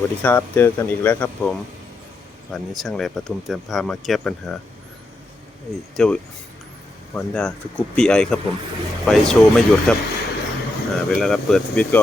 วัสดีครับ เจอกันอีกแล้วครับผม วันนี้ช่างแหล่ปทุมจะพามาแก้ปัญหาไอ้เจ้าวันด้าสกูปปี้ไอครับผม ไฟโชว์ไม่หยุดครับอ่าเวลาเราเปิดสวิตก็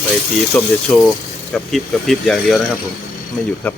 ไฟสีส้มจะโชว์กระพริบกระพริบอย่างเดียวนะครับผมไม่หยุดครับ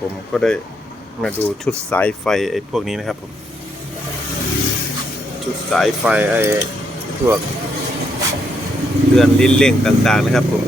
ผมก็ได้มาดูชุดสายไฟไอ้พวกนี้นะครับผม ชุดสายไฟไอ้พวกเรือนลิ้นเร่งต่างๆนะครับผม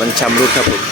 มันชำรุดครับผม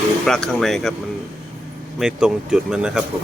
ดูปลั๊กข้างในครับมันไม่ตรงจุดมันนะครับผม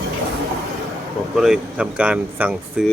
ผมก็เลยทำการสั่งซื้อ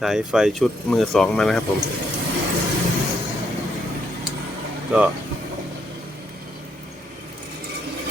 สายไฟชุดมือสองมานะครับผม ก็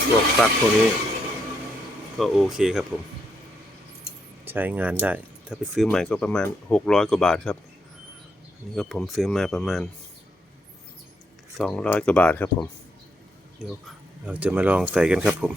พวกปลั๊กพวกนี้ ก็โอเคครับผม ใช้งานได้ ถ้าไปซื้อใหม่ก็ประมาณ 600 กว่าบาทครับอันนี่ก็ผมซื้อมาประมาณ สองร้อยกว่าบาทครับผม เดี๋ยวเราจะมาลองใส่กันครับผม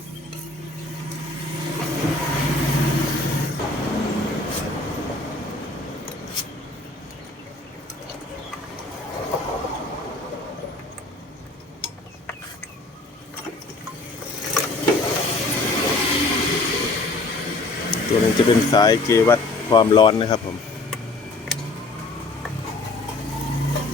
ตัวนึงจะเป็นสายเกวัดความร้อนนะครับผม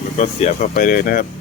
แล้วก็เสียบเข้าไปเลยนะครับ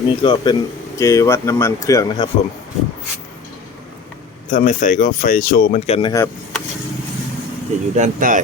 ตัวนี้ก็เป็นเกวัดน้ำมันเครื่องนะครับผม ถ้าไม่ใส่ก็ไฟโชว์เหมือนกันนะครับ จะอยู่ด้านใต้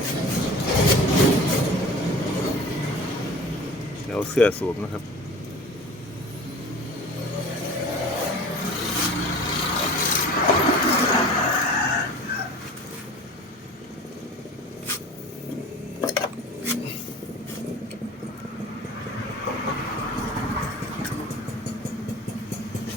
แล้วเสื้อสวมนะครับ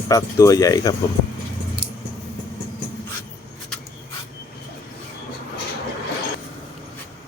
ปลั๊กตัวใหญ่ครับผม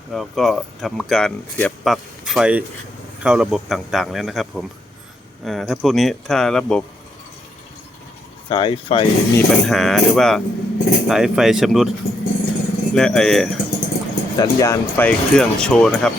เราก็ทำการเสียบปลั๊กไฟเข้าระบบต่างๆแล้วนะครับผมอ่าถ้าพวกนี้ถ้าระบบสายไฟมีปัญหาหรือว่าสายไฟชำรุด และไอสัญญาณไฟเครื่องโชว์นะครับ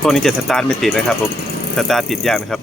พวกนี้จะสตาร์ทไม่ติดนะครับผม สตาร์ทติดยากนะครับ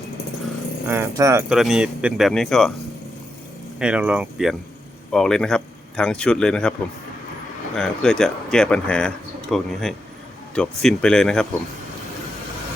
อ่าถ้ากรณีเป็นแบบนี้ก็ ให้เราลองเปลี่ยนออกเลยนะครับ ทั้งชุดเลยนะครับผมเพื่อจะแก้ปัญหาพวกนี้ให้จบสิ้นไปเลยนะครับผม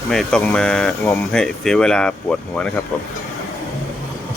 ไม่ต้องมางมให้เสียเวลาปวดหัวนะครับผม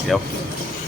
เดี๋ยว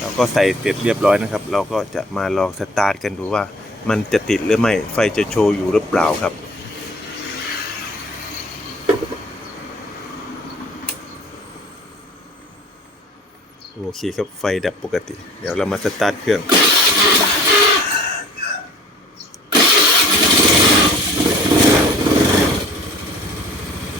เราก็ใส่เสร็จเรียบร้อยนะครับ เราก็จะมาลองสตาร์ทกันดูว่า มันจะติดหรือไม่ไฟจะโชว์อยู่หรือเปล่าครับ โอเคครับไฟดับปกติ เดี๋ยวเรามาสตาร์ทเครื่อง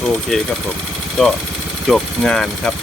โอเคครับผม ก็จบงานครับ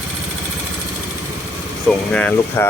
ส่งงานลูกค้า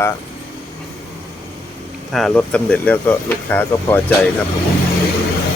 ถ้ารถสำเร็จแล้วก็ลูกค้าก็พอใจครับผม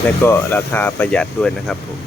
และก็ราคาประหยัดด้วยนะครับผม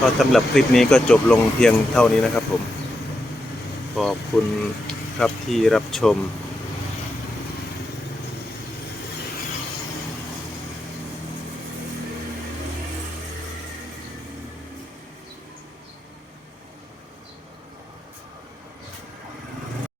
ก็สำหรับคลิปนี้ก็จบลงเพียงเท่านี้นะครับผม ขอบคุณครับที่รับชม